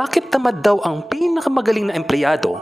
Bakit tamad daw ang pinakamagaling na empleyado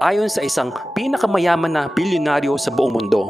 ayon sa isang pinakamayaman na bilyonaryo sa buong mundo?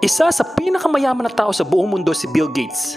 Isa sa pinakamayaman na tao sa buong mundo si Bill Gates.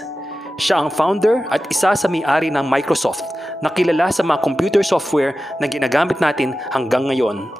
Siya ang founder at isa sa may-ari ng Microsoft na kilala sa mga computer software na ginagamit natin hanggang ngayon.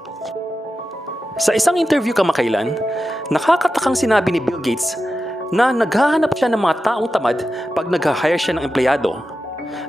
Sa isang interview kamakailan, nakakatakang sinabi ni Bill Gates na naghahanap siya ng mga taong tamad pag nag-hire siya ng empleyado.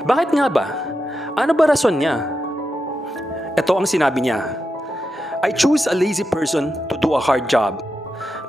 Bakit nga ba? Ano ba rason niya? Ito ang sinabi niya. I choose a lazy person to do a hard job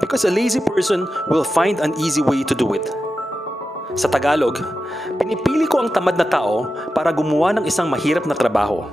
because a lazy person will find an easy way to do it. Sa Tagalog, pinipili ko ang tamad na tao para gumawa ng isang mahirap na trabaho.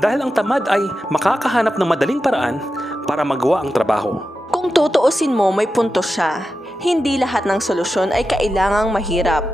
Dahil ang tamad ay makakahanap ng madaling paraan para magawa ang trabaho. Kung tutuusin mo, may punto siya. Hindi lahat ng solusyon ay kailangang mahirap.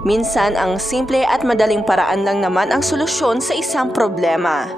Minsan, ang simple at madaling paraan lang naman ang solusyon sa isang problema.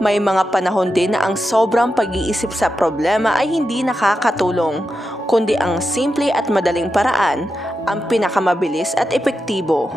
May mga panahon din na ang sobrang pag-iisip sa problema ay hindi nakakatulong, kundi ang simple at madaling paraan ang pinakamabilis at epektibo.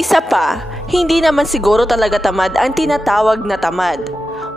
Isa pa, hindi naman siguro talaga tamad ang tinatawag na tamad.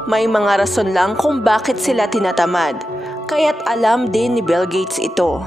May mga rason lang kung bakit sila tinatamad, kaya't alam din ni Bill Gates ito.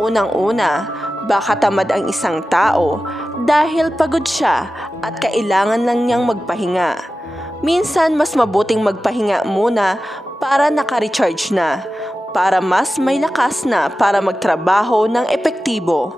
Unang-una, baka tamad ang isang tao dahil pagod siya at kailangan lang niyang magpahinga. Minsan mas mabuting magpahinga muna para naka-recharge na, para mas may lakas na para magtrabaho ng epektibo.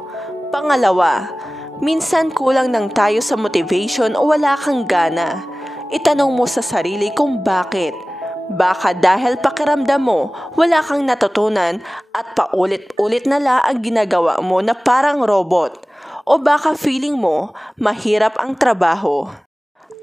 Pangalawa, minsan kulang ng tayo sa motivation o wala kang gana. Itanong mo sa sarili kung bakit. Baka dahil pakiramdam mo, wala kang natutunan at paulit-ulit na la ang ginagawa mo na parang robot. O baka feeling mo, mahirap ang trabaho.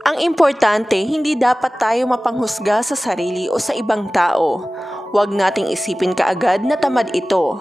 Ang importante, hindi dapat tayo mapanghusga sa sarili o sa ibang tao. Huwag nating isipin kaagad na tamad ito.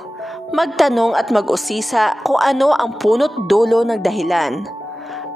Magtanong at mag-usisa kung ano ang punot dulo ng dahilan.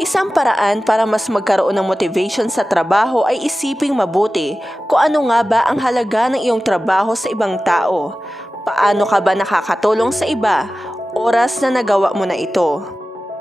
Isang paraan para mas magkaroon ng motivation sa trabaho ay isiping mabuti kung ano nga ba ang halaga ng iyong trabaho sa ibang tao. Paano ka ba nakakatulong sa iba oras na nagawa mo na ito?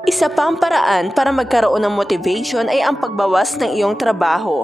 Isa pang paraan para magkaroon ng motivation ay ang pagbawas ng iyong trabaho.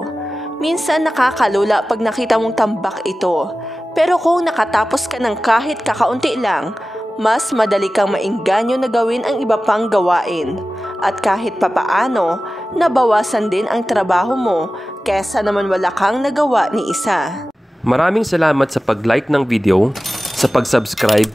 Minsan nakakalula pag nakita mong tambak ito. Pero kung nakatapos ka ng kahit kakaunti lang, mas madali kang maingganyo na gawin ang iba pang gawain. At kahit papaano, nabawasan din ang trabaho mo kesa naman wala kang nagawa ni isa. Maraming salamat sa pag-like ng video, sa pag-subscribe,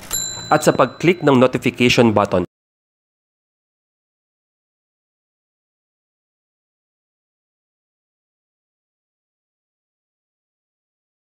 at sa pag-click ng notification button.